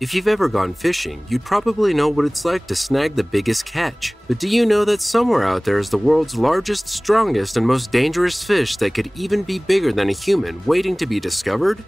If you've ever gone fishing, you'd probably know what it's like to snag the biggest catch. But do you know that somewhere out there is the world's largest, strongest, and most dangerous fish that could even be bigger than a human waiting to be discovered?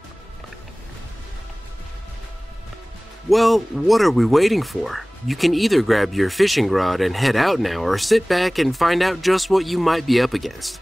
Well, what are we waiting for? You can either grab your fishing rod and head out now, or sit back and find out just what you might be up against.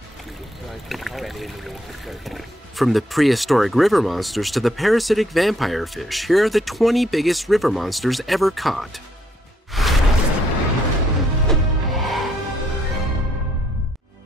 From the prehistoric river monsters to the parasitic vampire fish, here are the 20 biggest river monsters ever caught.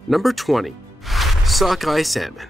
Number 20. Sockeye Salmon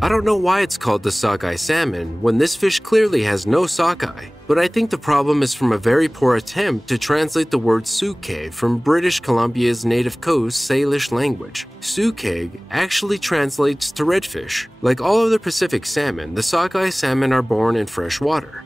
I don't know why it's called the sockeye salmon when this fish clearly has no sockeye, but I think the problem is from a very poor attempt to translate the word suke from British Columbia's native coast Salish language. Sukeg actually translates to redfish. Like all other Pacific salmon, the sockeye salmon are born in fresh water.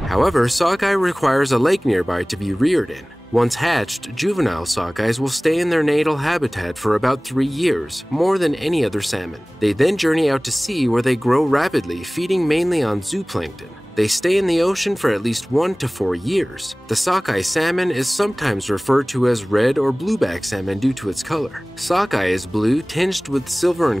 However, sockeye requires a lake nearby to be reared in. Once hatched, juvenile sockeyes will stay in their natal habitat for about three years, more than any other salmon. They then journey out to sea where they grow rapidly, feeding mainly on zooplankton. They stay in the ocean for at least one to four years. The sockeye salmon is sometimes referred to as red or blueback salmon due to its color. Sockeye is blue tinged with silver in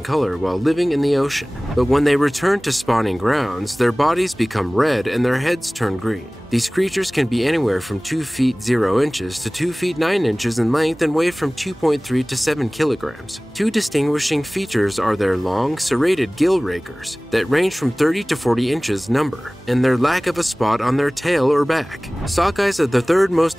color while living in the ocean. But when they return to spawning grounds, their bodies become red and their heads turn green. These creatures can be anywhere from 2 feet 0 inches to 2 feet 9 inches in length and weigh from 2.3 to 7 kilograms. Two distinguishing features are their long, serrated gill rakers that range from 30 to 40 inches number, and their lack of a spot on their tail or back. Sockeyes are the third most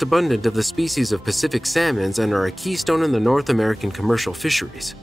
abundant of the species of Pacific salmons and are a keystone in the North American commercial fisheries.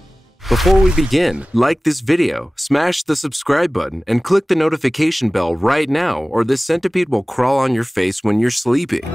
Before we begin, like this video, smash the subscribe button, and click the notification bell right now or this centipede will crawl on your face when you're sleeping.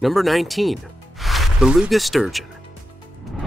Number 19. Beluga Sturgeon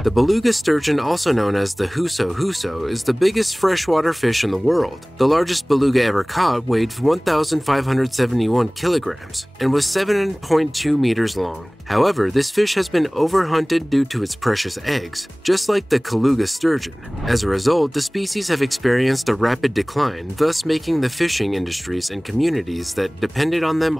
the beluga sturgeon, also known as the huso huso, is the biggest freshwater fish in the world. The largest beluga ever caught weighed 1,571 kilograms and was 7.2 meters long. However, this fish has been overhunted due to its precious eggs, just like the Kaluga sturgeon. As a result, the species have experienced a rapid decline, thus making the fishing industries and communities that depended on them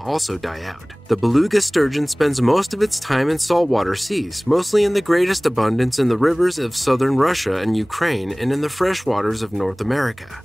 also die out. The beluga sturgeon spends most of its time in saltwater seas, mostly in the greatest abundance in the rivers of southern Russia and Ukraine and in the freshwaters of North America.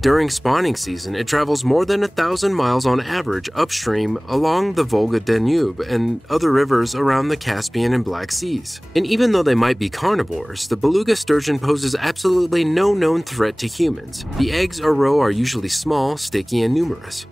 During spawning season, it travels more than a thousand miles on average upstream along the Volga Danube and other rivers around the Caspian and Black Seas. And even though they might be carnivores, the beluga sturgeon poses absolutely no known threat to humans. The eggs or roe are usually small, sticky, and numerous.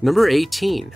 Number 18.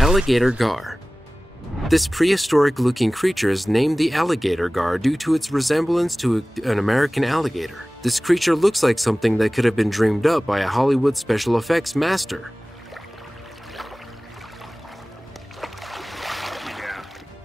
Alligator Gar this prehistoric looking creature is named the alligator gar due to its resemblance to an American alligator. This creature looks like something that could have been dreamed up by a Hollywood special effects master.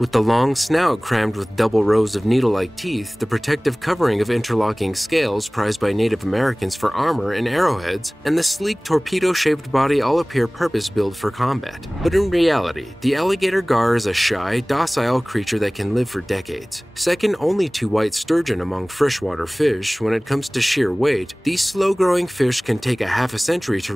With the long snout crammed with double rows of needle-like teeth, the protective covering of interlocking scales prized by Native Americans for armor and arrowheads, and the sleek torpedo-shaped body all appear purpose-built for combat. But in reality, the alligator gar is a shy, docile creature that can live for decades. Second only to white sturgeon among freshwater fish, when it comes to sheer weight, these slow-growing fish can take a half a century to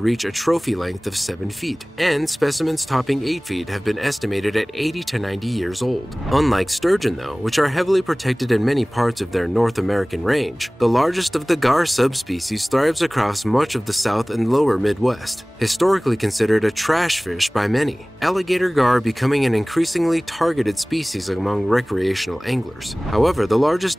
reach a trophy length of 7 feet, and specimens topping 8 feet have been estimated at 80 to 90 years old. Unlike sturgeon though, which are heavily protected in many parts of their North American range, the largest of the gar subspecies thrives across much of the South and lower Midwest, historically considered a trash fish by many. Alligator gar becoming an increasingly targeted species among recreational anglers. However, the largest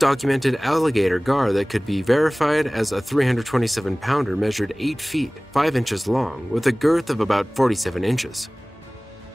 documented alligator gar that could be verified as a 327 pounder measured 8 feet, 5 inches long, with a girth of about 47 inches.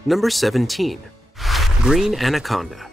Number 17. Green Anaconda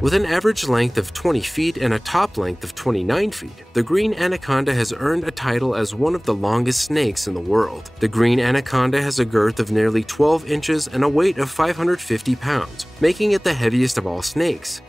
with an average length of 20 feet and a top length of 29 feet, the green anaconda has earned a title as one of the longest snakes in the world. The green anaconda has a girth of nearly 12 inches and a weight of 550 pounds, making it the heaviest of all snakes.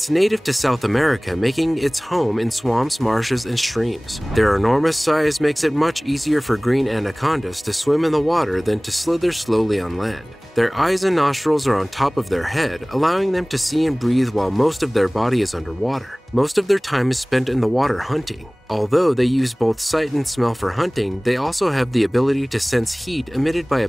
It's native to South America, making its home in swamps, marshes, and streams. Their enormous size makes it much easier for green anacondas to swim in the water than to slither slowly on land. Their eyes and nostrils are on top of their head, allowing them to see and breathe while most of their body is underwater. Most of their time is spent in the water hunting. Although they use both sight and smell for hunting, they also have the ability to sense heat emitted by a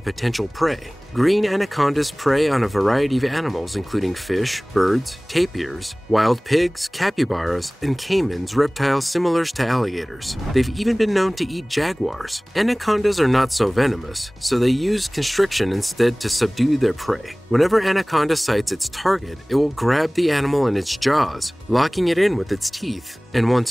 potential prey. Green anacondas prey on a variety of animals including fish, birds, tapirs, wild pigs, capybaras, and caimans, reptiles similar to alligators. They've even been known to eat jaguars. Anacondas are not so venomous, so they use constriction instead to subdue their prey. Whenever anaconda sights its target, it will grab the animal in its jaws, locking it in with its teeth, and once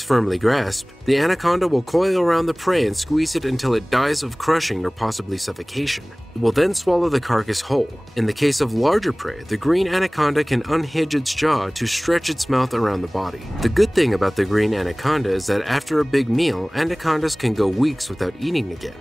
firmly grasped, the anaconda will coil around the prey and squeeze it until it dies of crushing or possibly suffocation. It will then swallow the carcass whole. In the case of larger prey, the green anaconda can unhinge its jaw to stretch its mouth around the body. The good thing about the green anaconda is that after a big meal, anacondas can go weeks without eating again.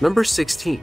Number 16.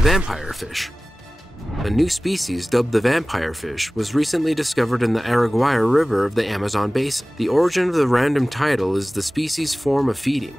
Vampire Fish a new species dubbed the vampire fish was recently discovered in the Araguaia River of the Amazon basin. The origin of the random title is the species' form of feeding.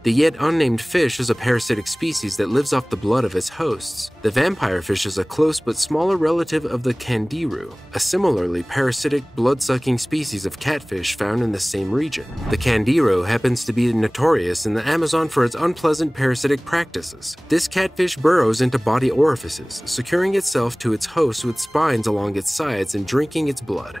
The yet unnamed fish is a parasitic species that lives off the blood of its hosts. The vampire fish is a close but smaller relative of the candiru, a similarly parasitic, blood-sucking species of catfish found in the same region. The candiru happens to be notorious in the Amazon for its unpleasant parasitic practices. This catfish burrows into body orifices, securing itself to its host with spines along its sides and drinking its blood.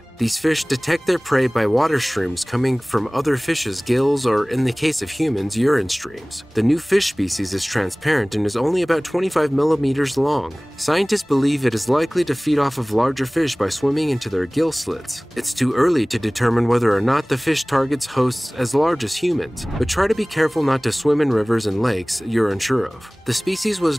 These fish detect their prey by water streams coming from other fishes' gills or, in the case of humans, urine streams. The new fish species is transparent and is only about 25 millimeters long. Scientists believe it is likely to feed off of larger fish by swimming into their gill slits. It's too early to determine whether or not the fish targets hosts as large as humans, but try to be careful not to swim in rivers and lakes you're unsure of. The species was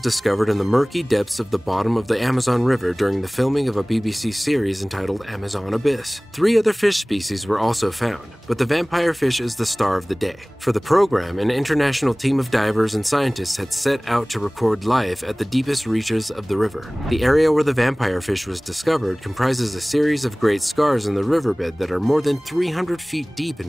discovered in the murky depths of the bottom of the Amazon River during the filming of a BBC series entitled Amazon Abyss. Three other fish species were also found, but the vampire fish is the star of the day. For the program, an international international team of divers and scientists had set out to record life at the deepest reaches of the river. The area where the vampire fish was discovered comprises a series of great scars in the riverbed that are more than 300 feet deep in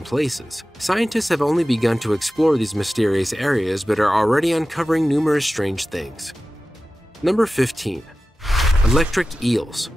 places. Scientists have only begun to explore these mysterious areas but are already uncovering numerous strange things. Number 15. Electric Eels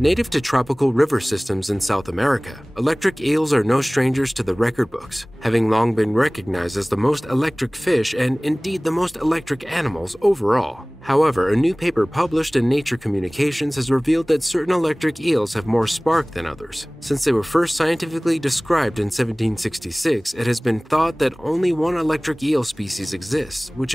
Native to tropical river systems in South America, electric eels are no strangers to the record books, having long been recognized as the most electric fish and indeed the most electric animals overall. However, a new paper published in Nature Communications has revealed that certain electric eels have more spark than others. Since they were first scientifically described in 1766, it has been thought that only one electric eel species exists, which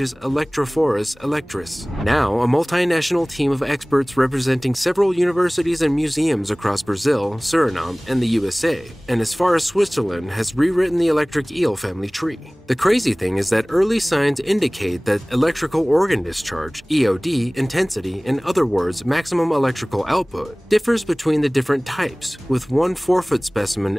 is Electrophorus electricus. Now, a multinational team of experts representing several universities and museums across Brazil, Suriname, and the USA, and as far as Switzerland, has rewritten the electric eel family tree. The crazy thing is that early signs indicate that electrical organ discharge, Intensity, in other words, maximum electrical output, differs between the different types, with one 4-foot specimen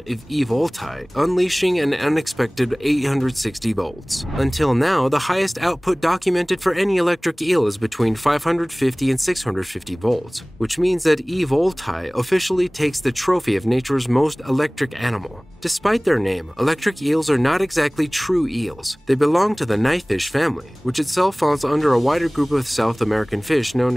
of E voltai unleashing an unexpected 860 volts. Until now, the highest output documented for any electric eel is between 550 and 650 volts, which means that E voltai officially takes the trophy of nature's most electric animal. Despite their name, electric eels are not exactly true eels. They belong to the knifefish family, which itself falls under a wider group of South South American fish known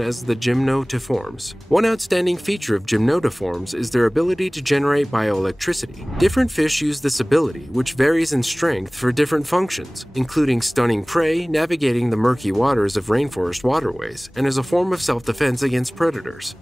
as the gymnotiforms. One outstanding feature of gymnotiforms is their ability to generate bioelectricity. Different fish use this ability, which varies in strength for different functions, including stunning prey, navigating the murky waters of rainforest waterways, and as a form of self-defense against predators.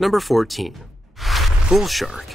Number 14. Bull Shark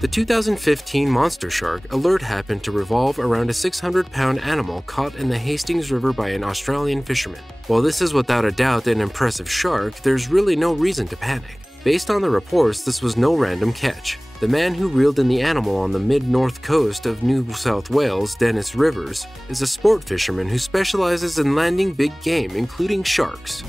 the 2015 monster shark alert happened to revolve around a 600 pound animal caught in the Hastings River by an Australian fisherman. While this is without a doubt an impressive shark, there's really no reason to panic. Based on the reports, this was no random catch. The man who reeled in the animal on the mid-north coast of New South Wales, Dennis Rivers, is a sport fisherman who specializes in landing big game, including sharks.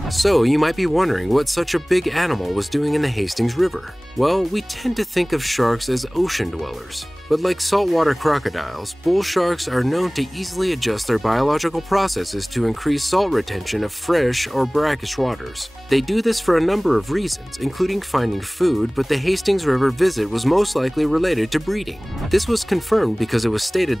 So you might be wondering what such a big animal was doing in the Hastings River. Well, we tend to think of sharks as ocean dwellers. But like saltwater crocodiles, bull sharks are known to easily adjust their biological processes to increase salt retention of fresh or brackish waters. They do this for a number of reasons, including finding food, but the Hastings River visit was most likely related to breeding. This was confirmed because it was stated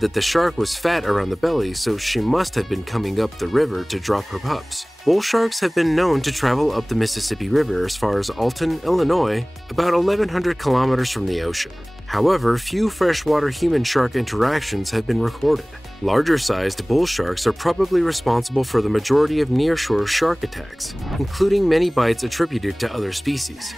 that the shark was fat around the belly, so she must have been coming up the river to drop her pups. Bull sharks have been known to travel up the Mississippi River as far as Alton, Illinois, about 1,100 kilometers from the ocean. However, few freshwater human-shark interactions have been recorded. Larger-sized bull sharks are probably responsible for the majority of nearshore shark attacks, including many bites attributed to other species.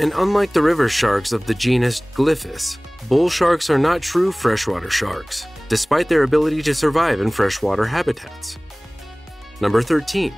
And unlike the river sharks of the genus Glyphis, bull sharks are not true freshwater sharks, despite their ability to survive in freshwater habitats. Number 13.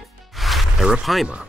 Arapaima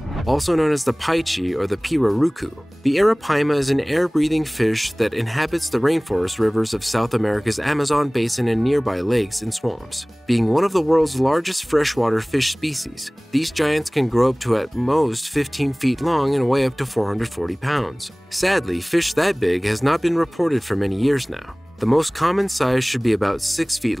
also known as the Paiche or the pirarucu. The arapaima is an air-breathing fish that inhabits the rainforest rivers of South America's Amazon basin and nearby lakes and swamps. Being one of the world's largest freshwater fish species, these giants can grow up to at most 15 feet long and weigh up to 440 pounds. Sadly, fish that big has not been reported for many years now. The most common size should be about 6 feet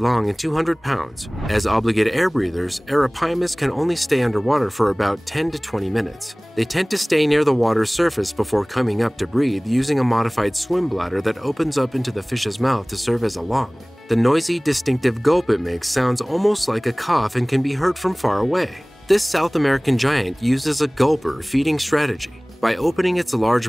long and 200 pounds. As obligate air breathers, arapaimas can only stay underwater for about 10 to 20 minutes. They tend to stay near the water's surface before coming up to breathe using a modified swim bladder that opens up into the fish's mouth to serve as a lung. The noisy, distinctive gulp it makes sounds almost like a cough and can be heard from far away. This South American giant uses a gulper feeding strategy. By opening its large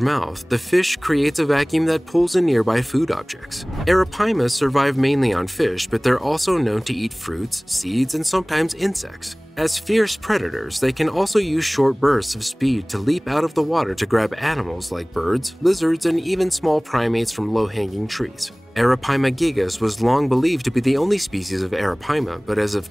mouth, the fish creates a vacuum that pulls in nearby food objects. Arapaimas survive mainly on fish, but they're also known to eat fruits, seeds, and sometimes insects. As fierce predators, they can also use short bursts of speed to leap out of the water to grab animals like birds, lizards, and even small primates from low-hanging trees. Arapaima gigas was long believed to be the only species of Arapaima, but as of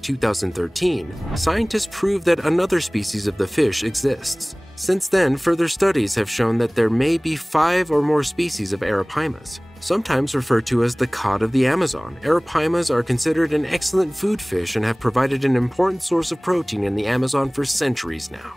2013, scientists proved that another species of the fish exists. Since then, further studies have shown that there may be five or more species of arapaimas. Sometimes referred to as the cod of the Amazon, arapaimas are considered an excellent food fish and have provided an important source of protein in the Amazon for centuries now.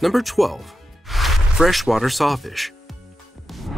Number 12. Freshwater Sawfish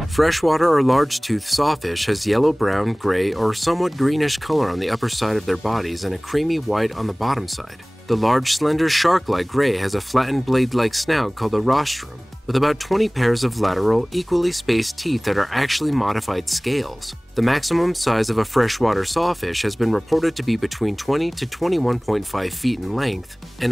Freshwater or large-toothed sawfish has yellow-brown, gray, or somewhat greenish color on the upper side of their bodies and a creamy white on the bottom side. The large, slender shark-like gray has a flattened blade-like snout called a rostrum, with about 20 pairs of lateral, equally spaced teeth that are actually modified scales. The maximum size of a freshwater sawfish has been reported to be between 20 to 21.5 feet in length and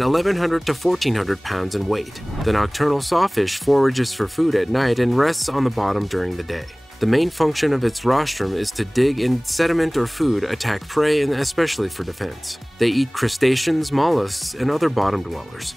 1100 to 1400 pounds in weight. The nocturnal sawfish forages for food at night and rests on the bottom during the day. The main function of its rostrum is to dig in sediment or food, attack prey, and especially for defense. They eat crustaceans, mollusks, and other bottom dwellers.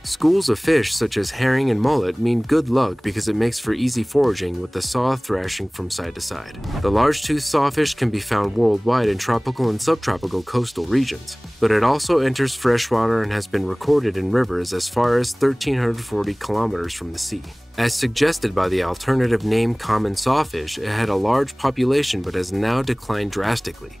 Schools of fish such as herring and mullet mean good luck because it makes for easy foraging with the saw thrashing from side to side. The large-toothed sawfish can be found worldwide in tropical and subtropical coastal regions, but it also enters freshwater and has been recorded in rivers as far as 1340 kilometers from the sea. As suggested by the alternative name common sawfish, it had a large population but has now declined drastically,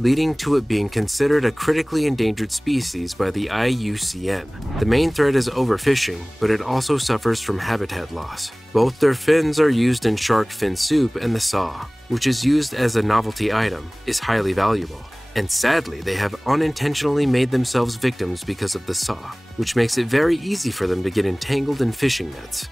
leading to it being considered a critically endangered species by the IUCN. The main threat is overfishing, but it also suffers from habitat loss. Both their fins are used in shark fin soup and the saw, which is used as a novelty item, is highly valuable. And sadly, they have unintentionally made themselves victims because of the saw, which makes it very easy for them to get entangled in fishing nets.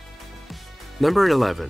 Number 11.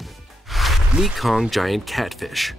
Mekong Giant Catfish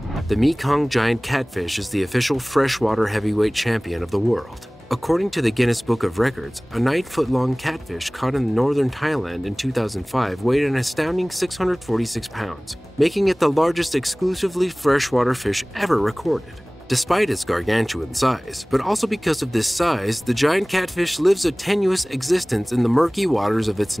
The Mekong Giant Catfish is the official freshwater heavyweight champion of the world. According to the Guinness Book of Records, a 9-foot-long catfish caught in northern Thailand in 2005 weighed an astounding 646 pounds, making it the largest exclusively freshwater fish ever recorded despite its gargantuan size, but also because of this size, the giant catfish lives a tenuous existence in the murky waters of its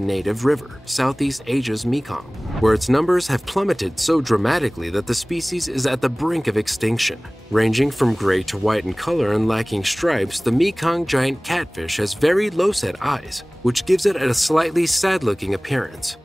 native river, Southeast Asia's Mekong, where its numbers have plummeted so dramatically that the species is at the brink of extinction. Ranging from gray to white in color and lacking stripes, the Mekong giant catfish has very low-set eyes, which gives it a slightly sad-looking appearance.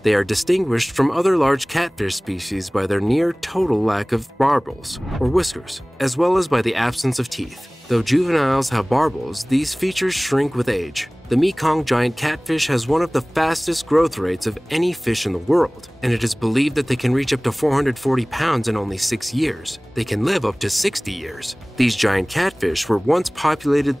They are distinguished from other large catfish species by their near total lack of barbels, or whiskers, as well as by the absence of teeth. Though juveniles have barbels, these features shrink with age. The Mekong giant catfish has one of the fastest growth rates of any fish in the world, and it is believed that they can reach up to 440 pounds in only 6 years. They can live up to 60 years. These giant catfish were once populated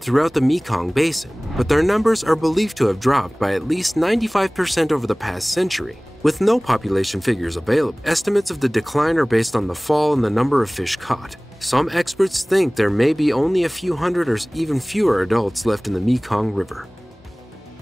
throughout the Mekong basin, but their numbers are believed to have dropped by at least 95% over the past century. With no population figures available, estimates of the decline are based on the fall in the number of fish caught. Some experts think there may be only a few hundred or even fewer adults left in the Mekong River.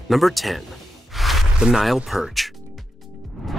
Number 10. The Nile Perch.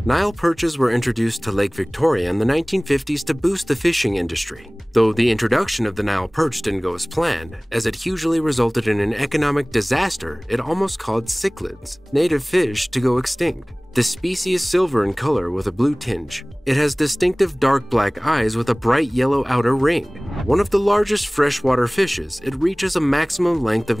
Nile perches were introduced to Lake Victoria in the 1950s to boost the fishing industry. Though the introduction of the Nile perch didn't go as planned, as it hugely resulted in an economic disaster, it almost caused cichlids, native fish, to go extinct. The species is silver in color with a blue tinge. It has distinctive dark black eyes with a bright yellow outer ring. One of the largest freshwater fishes, it reaches a maximum length of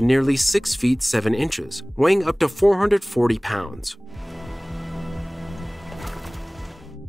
nearly 6 feet 7 inches, weighing up to 440 pounds.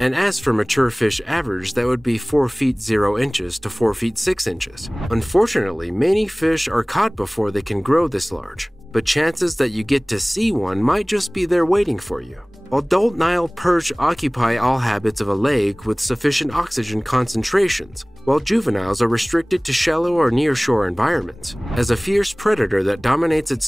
And as for mature fish average, that would be 4 feet 0 inches to 4 feet 6 inches. Unfortunately, many fish are caught before they can grow this large, but chances that you get to see one might just be there waiting for you. Adult Nile perch occupy all habits of a lake with sufficient oxygen concentrations, while juveniles are restricted to shallow or near-shore environments. As a fierce predator that dominates its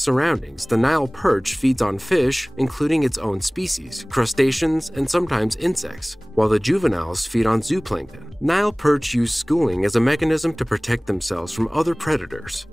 surroundings, the Nile perch feeds on fish, including its own species, crustaceans, and sometimes insects, while the juveniles feed on zooplankton. Nile perch use schooling as a mechanism to protect themselves from other predators.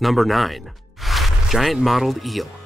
Number 9. Giant Mottled Eel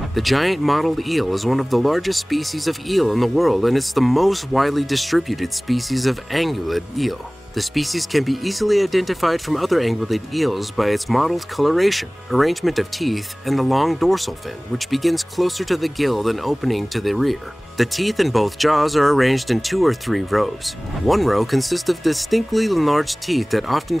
the giant mottled eel is one of the largest species of eel in the world and it's the most widely distributed species of anguillid eel. The species can be easily identified from other anguillid eels by its mottled coloration, arrangement of teeth, and the long dorsal fin, which begins closer to the gill than opening to the rear. The teeth in both jaws are arranged in two or three rows. One row consists of distinctly enlarged teeth that often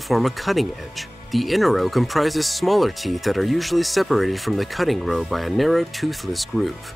form a cutting edge. The inner row comprises smaller teeth that are usually separated from the cutting row by a narrow toothless groove.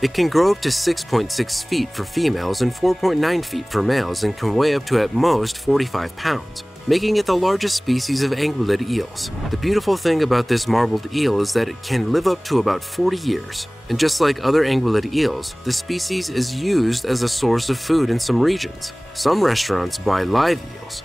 It can grow up to 6.6 feet for females and 4.9 feet for males and can weigh up to at most 45 pounds, making it the largest species of anguillid eels. The beautiful thing about this marbled eel is that it can live up to about 40 years, and just like other anguillid eels, the species is used as a source of food in some regions. Some restaurants buy live eels,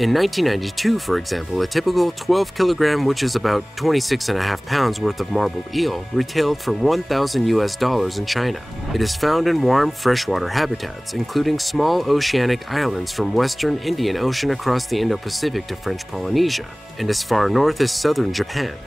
In 1992, for example, a typical 12 kilogram, which is about 26 and a half pounds worth of marbled eel, retailed for 1,000 US dollars in China. It is found in warm freshwater habitats, including small oceanic islands from western Indian Ocean across the Indo-Pacific to French Polynesia, and as far north as southern Japan.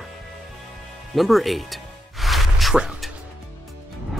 Number 8.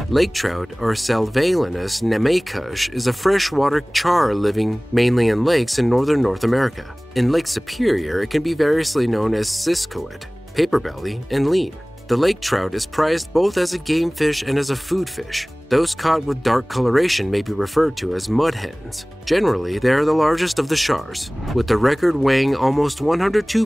Lake trout, or Salvelinus namaycush, is a freshwater char living mainly in lakes in northern North America. In Lake Superior, it can be variously known as siscowet, paperbelly, and lean. The lake trout is prized both as a game fish and as a food fish. Those caught with dark coloration may be referred to as mud hens. Generally, they are the largest of the chars, with the record weighing almost 102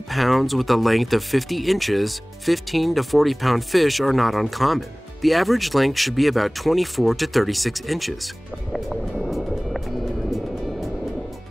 pounds with a length of 50 inches, 15 to 40 pound fish are not uncommon. The average length should be about 24 to 36 inches.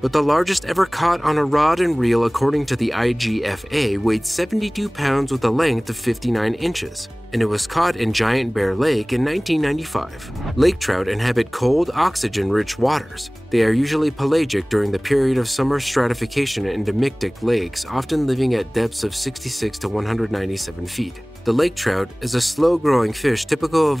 But the largest ever caught on a rod and reel according to the IGFA weighed 72 pounds with a length of 59 inches, and it was caught in Giant Bear Lake in 1995. Lake trout inhabit cold, oxygen-rich waters. They are usually pelagic during the period of summer stratification in dimictic lakes, often living at depths of 66 to 197 feet. The lake trout is a slow-growing fish typical of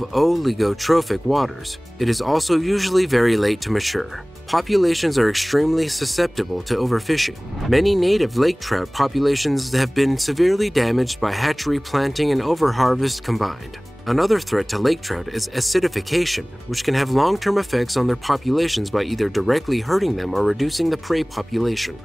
oligotrophic waters. It is also usually very late to mature. Populations are extremely susceptible to overfishing. Many native lake trout populations have been severely damaged by hatchery planting and overharvest combined. Another threat to lake trout is acidification, which can have long-term effects on their populations by either directly hurting them or reducing the prey population.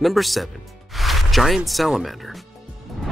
Number 7. Giant Salamander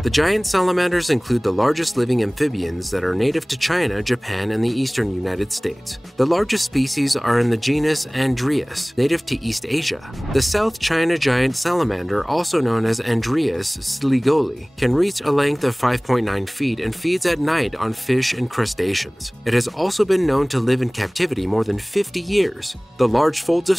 The giant salamanders include the largest living amphibians that are native to China, Japan, and the eastern United States. The largest species are in the genus Andrias, native to East Asia. The South China giant salamander, also known as Andrias sligoli, can reach a length of 5.9 feet and feeds at night on fish and crustaceans. It has also been known to live in captivity more than 50 years. The large folds of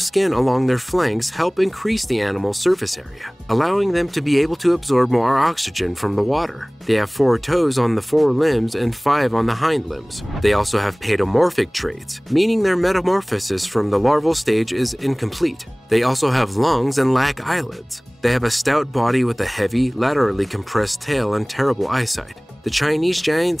skin along their flanks help increase the animal's surface area, allowing them to be able to absorb more oxygen from the water. They have four toes on the fore limbs and five on the hind limbs. They also have paedomorphic traits, meaning their metamorphosis from the larval stage is incomplete. They also have lungs and lack eyelids. They have a stout body with a heavy, laterally compressed tail and terrible eyesight. The Chinese giant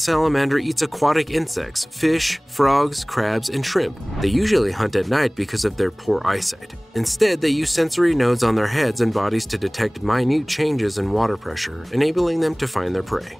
salamander eats aquatic insects, fish, frogs, crabs, and shrimp. They usually hunt at night because of their poor eyesight. Instead, they use sensory nodes on their heads and bodies to detect minute changes in water pressure, enabling them to find their prey.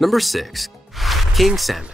Number 6. King Salmon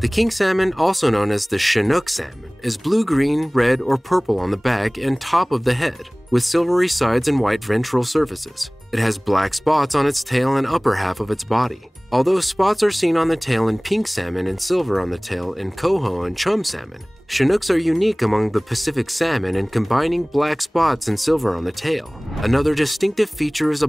the king salmon, also known as the Chinook salmon, is blue-green, red, or purple on the back and top of the head, with silvery sides and white ventral surfaces. It has black spots on its tail and upper half of its body. Although spots are seen on the tail in pink salmon and silver on the tail in coho and chum salmon, Chinooks are unique among the Pacific salmon in combining black spots and silver on the tail. Another distinctive feature is a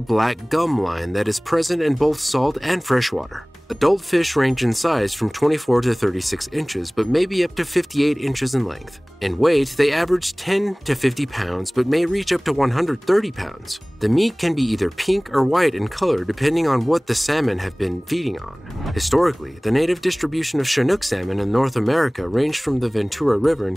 black gum line that is present in both salt and freshwater. Adult fish range in size from 24 to 36 inches, but may be up to 58 inches in length. In weight, they average 10 to 50 pounds, but may reach up to 130 pounds. The meat can be either pink or white in color depending on what the salmon have been feeding on. Historically, the native distribution of Chinook salmon in North America ranged from the Ventura River in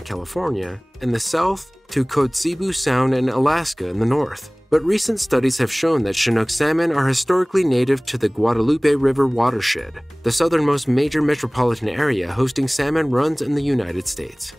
California in the south to Kotzebue Sound in Alaska in the north. But recent studies have shown that Chinook salmon are historically native to the Guadalupe River watershed, the southernmost major metropolitan area hosting salmon runs in the United States.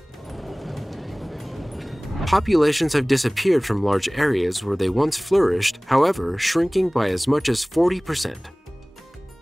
Populations have disappeared from large areas where they once flourished, however, shrinking by as much as 40%.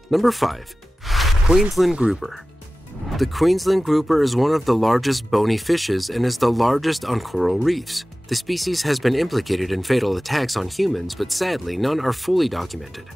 Number 5. Queensland Grouper The Queensland Grouper is one of the largest bony fishes and is the largest on coral reefs. The species has been implicated in fatal attacks on humans, but sadly, none are fully documented.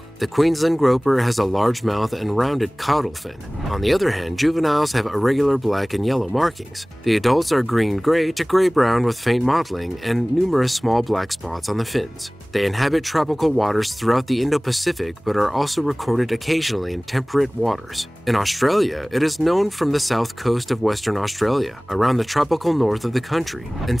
The Queensland grouper has a large mouth and rounded caudal fin. On the other hand, juveniles have irregular black and yellow markings. The adults are green-gray to gray-brown with faint mottling and numerous small black spots on the fins. They inhabit tropical waters throughout the Indo-Pacific but are also recorded occasionally in temperate waters. In Australia, it is known from the south coast of Western Australia, around the tropical north of the country, and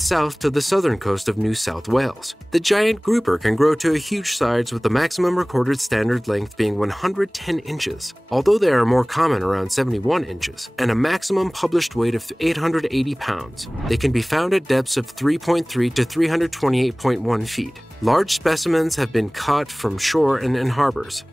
south to the southern coast of New South Wales. The giant grouper can grow to a huge size with the maximum recorded standard length being 110 inches, although they are more common around 71 inches, and a maximum published weight of 880 pounds. They can be found at depths of 3.3 to 328.1 feet. Large specimens have been caught from shore and in harbors.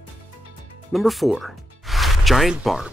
Number 4. Giant Barb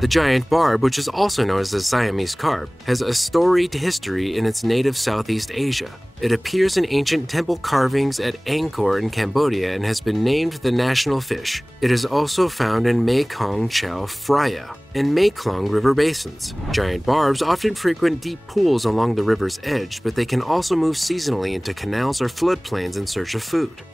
The giant barb, which is also known as the Siamese carp, has a storied history in its native Southeast Asia. It appears in ancient temple carvings at Angkor in Cambodia and has been named the national fish. It is also found in Mekong Chao Phraya and Meklong river basins. Giant barbs often frequent deep pools along the river's edge, but they can also move seasonally into canals or floodplains in search of food.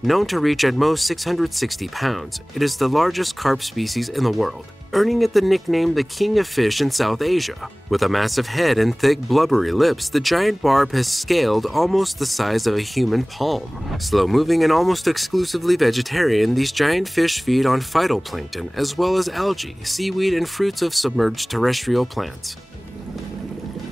Known to reach at most 660 pounds, it is the largest carp species in the world earning it the nickname the king of fish in South Asia. With a massive head and thick blubbery lips, the giant barb has scaled almost the size of a human palm. Slow-moving and almost exclusively vegetarian, these giant fish feed on phytoplankton as well as algae, seaweed, and fruits of submerged terrestrial plants.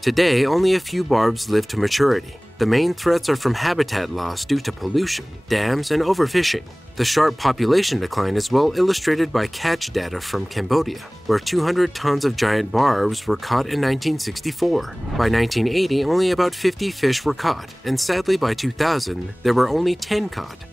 Today, only a few barbs live to maturity. The main threats are from habitat loss due to pollution, dams, and overfishing. The sharp population decline is well illustrated by catch data from Cambodia, where 200 tons of giant barbs were caught in 1964. By 1980, only about 50 fish were caught, and sadly by 2000, there were only 10 caught.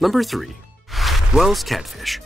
Number 3. Wels catfish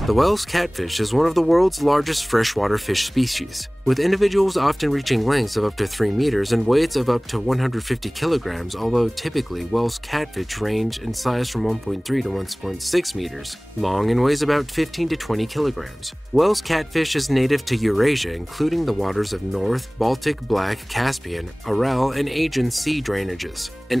the Wels catfish is one of the world's largest freshwater fish species. With individuals often reaching lengths of up to 3 meters and weights of up to 150 kilograms, although typically Wels catfish range in size from 1.3 to 1.6 meters, long and weighs about 15 to 20 kilograms. Wels catfish is native to Eurasia, including the waters of North, Baltic, Black, Caspian, Aral, and Aegean Sea drainages an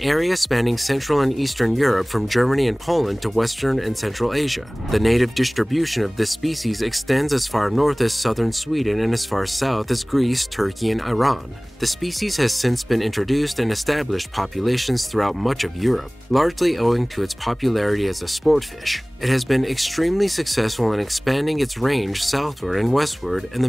area spanning Central and Eastern Europe from Germany and Poland to Western and Central Asia. The native distribution of this species extends as far north as southern Sweden and as far south as Greece, Turkey, and Iran. The species has since been introduced and established populations throughout much of Europe, largely owing to its popularity as a sport fish. It has been extremely successful in expanding its range southward and westward in the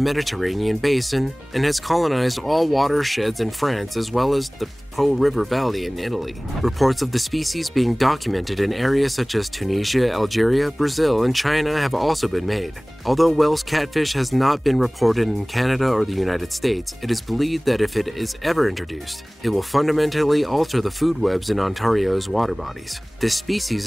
Mediterranean basin and has colonized all watersheds in France as well as the Po River Valley in Italy. Reports of the species being documented in areas such as Tunisia, Algeria, Brazil, and China have also been made. Although Wels catfish has not been reported in Canada or the United States, it is believed that if it is ever introduced, it will fundamentally alter the food webs in Ontario's water bodies. This species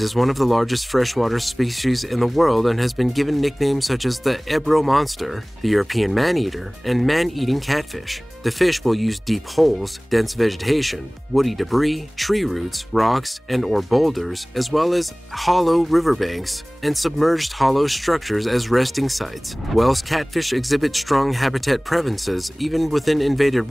is one of the largest freshwater species in the world and has been given nicknames such as the Ebro monster, the European man-eater, and man-eating catfish. The fish will use deep holes, dense vegetation, woody debris, tree roots, rocks, and or boulders, as well as hollow riverbanks and submerged hollow structures as resting sites. Wels catfish exhibit strong habitat preferences even within invaded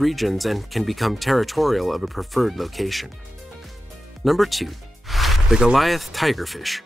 regions and can become territorial of a preferred location. Number 2. The Goliath Tigerfish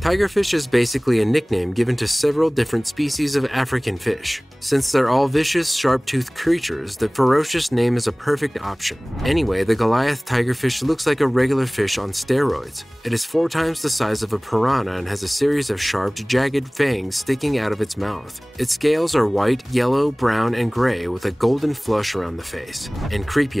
Tigerfish is basically a nickname given to several different species of African fish. Since they're all vicious, sharp-toothed creatures, the ferocious name is a perfect option. Anyway, the Goliath tigerfish looks like a regular fish on steroids. It is four times the size of a piranha and has a series of sharp, jagged fangs sticking out of its mouth. Its scales are white, yellow, brown, and gray with a golden flush around the face. And creepy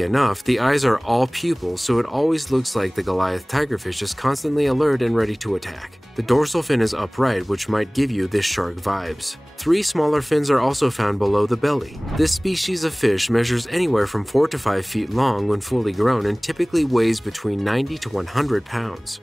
enough, the eyes are all pupils, so it always looks like the Goliath tigerfish is constantly alert and ready to attack. The dorsal fin is upright, which might give you this shark vibes. Three smaller fins are also found below the belly. This species of fish measures anywhere from 4 to 5 feet long when fully grown and typically weighs between 90 to 100 pounds.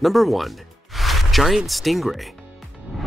Number 1. Giant Stingray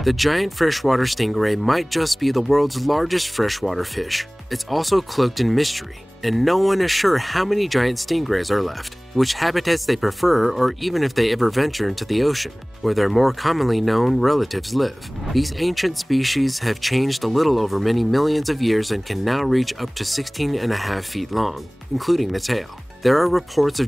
The giant freshwater stingray might just be the world's largest freshwater fish. It's also cloaked in mystery and no one is sure how many giant stingrays are left, which habitats they prefer, or even if they ever venture into the ocean, where their more commonly known relatives live. These ancient species have changed a little over many millions of years and can now reach up to 16 and a half feet long, including the tail. There are reports of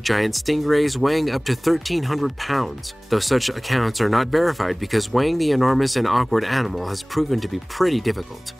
giant stingrays weighing up to 1,300 pounds, though such accounts are not verified because weighing the enormous and awkward animal has proven to be pretty difficult.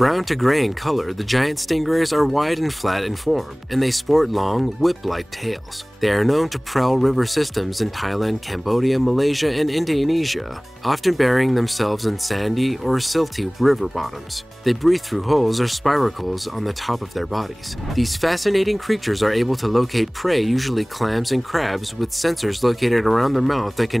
Brown to gray in color, the giant stingrays are wide and flat in form, and they sport long, whip-like tails. They are known to prowl river systems in Thailand, Cambodia, Malaysia, and Indonesia, often burying themselves in sandy or silty river bottoms. They breathe through holes or spiracles on the top of their bodies. These fascinating creatures are able to locate prey, usually clams and crabs, with sensors located around their mouth that can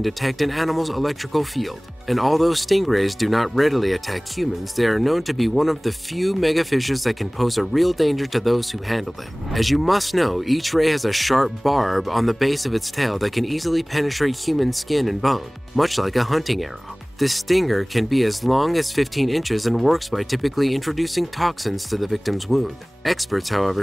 detect an animal's electrical field. And although stingrays do not readily attack humans, they are known to be one of the few megafishes that can pose a real danger to those who handle them. As you must know, each ray has a sharp barb barb on the base of its tail that can easily penetrate human skin and bone, much like a hunting arrow. This stinger can be as long as 15 inches and works by typically introducing toxins to the victim's wound. Experts, however,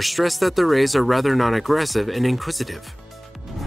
stress that the rays are rather non-aggressive and inquisitive.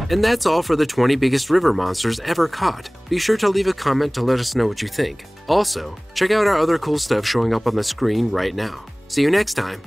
And that's all for the 20 biggest river monsters ever caught. Be sure to leave a comment to let us know what you think. Also, check out our other cool stuff showing up on the screen right now. See you next time!